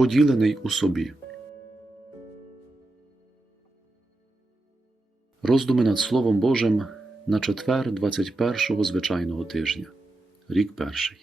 поділений у собі. Роздуми над Словом Божим на четвер 21-го звичайного тижня, рік перший.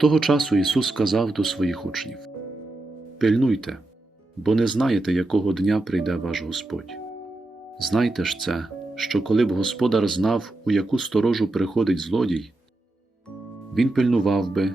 Того часу Ісус сказав до своїх учнів: Пильнуйте, бо не знаєте, якого дня прийде ваш Господь. Знайте ж це, що коли б господар знав, у яку сторожу приходить злодій, він пильнував би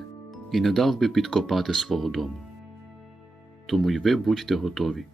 і не дав би підкопати свого дому. Тому й ви будьте готові,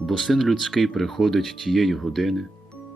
бо син людський приходить тієї години,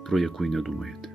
про яку й не думаєте.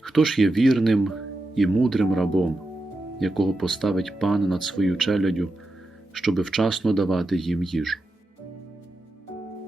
Хто ж є вірним і мудрим рабом, якого поставить пан над свою челядю, щоби вчасно давати їм їжу?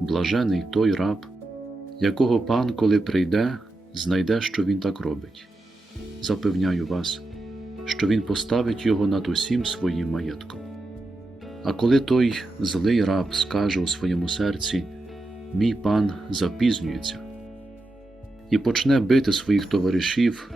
Блажений той раб, якого пан, коли прийде, знайде, що він так робить. Запевняю вас, що він поставить його над усім своїм маєтком. А коли той злий раб скаже у своєму серці, мій пан запізнюється, і почне бити своїх товаришів,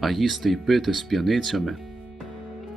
а їсти й пити з п'яницями,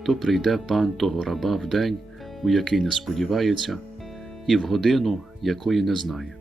то прийде пан того раба в день, у який не сподівається, і в годину, якої не знає,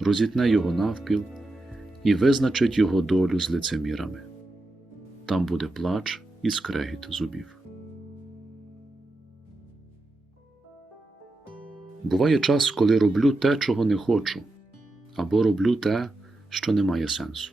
розітне його навпіл і визначить його долю з лицемірами. Там буде плач і скрегіт зубів. Буває час, коли роблю те, чого не хочу, або роблю те, що не має сенсу.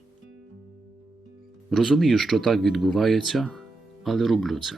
Розумію, що так відбувається, але роблю це.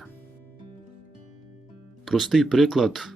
Простий приклад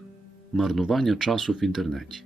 марнування часу в інтернеті.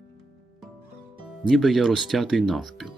Ніби я розтятий навпіл.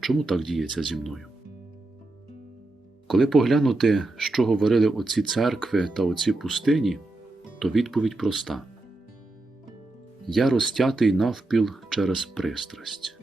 Чому так діється зі мною? Коли поглянути, що говорили оці церкви та оці пустині, то відповідь проста Я розтятий навпіл через пристрасть.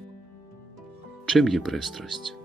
Чим є пристрасть?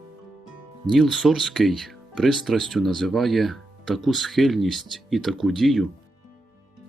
Ніл Сорський пристрастю називає таку схильність і таку дію,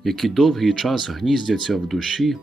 які довгий час гніздяться в душі,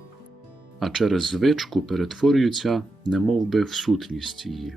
а через звичку перетворюються немов би в сутність її.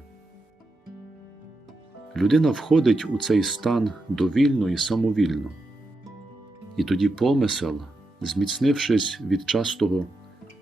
Людина входить у цей стан довільно і самовільно, і тоді помисел, зміцнившись від частого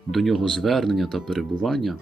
до нього звернення та перебування,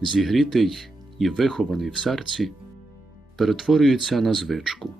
зігрітий і вихований в серці, перетворюється на звичку,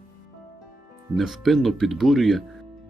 невпинно підбурює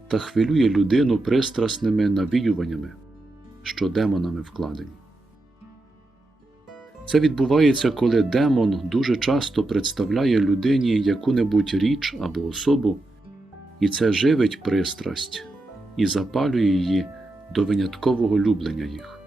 та хвилює людину пристрасними навіюваннями, що демонами вкладені. Це відбувається, коли демон дуже часто представляє людині яку-небудь річ або особу, і це живить пристрасть і запалює її до виняткового люблення їх.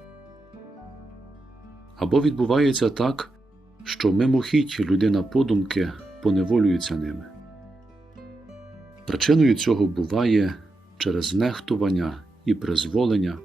Або відбувається так, що мимохідь людина подумки поневолюється ними. Причиною цього буває через нехтування і призволення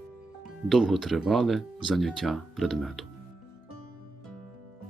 довготривале заняття предметом.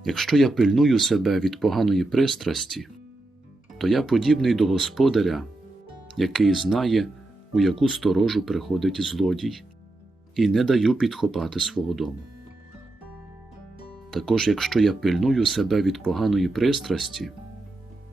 Якщо я пильную себе від поганої пристрасті, то я подібний до господаря, який знає, у яку сторожу приходить злодій, і не даю підхопати свого дому. Також, якщо я пильную себе від поганої пристрасті,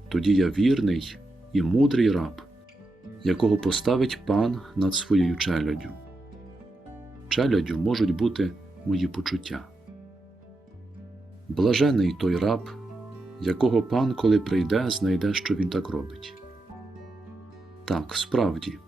тоді я вірний і мудрий раб, якого поставить пан над своєю челядю. Челядю можуть бути мої почуття. Блажений той раб, якого пан, коли прийде, знайде, що він так робить. Так, справді,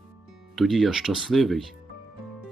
тоді я щасливий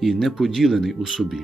і неподілений у собі,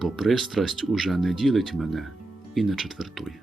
бо пристрасть уже не ділить мене і не четвертує.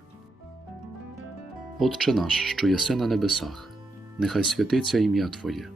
Отче наш, що єси на небесах, нехай святиться ім'я Твоє,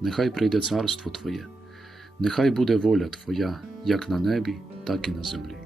нехай прийде царство Твоє, нехай буде воля Твоя, як на небі, так і на землі.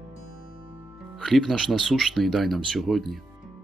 Хліб наш насушний дай нам сьогодні,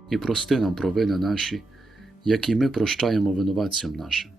і прости нам провини наші, як і ми прощаємо винуватцям нашим,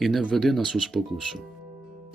і не введи нас у спокусу,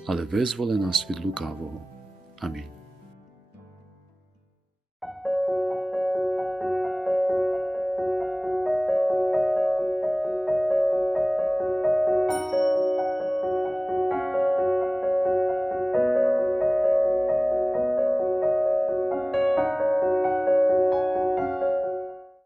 але визволи нас від лукавого. Амінь.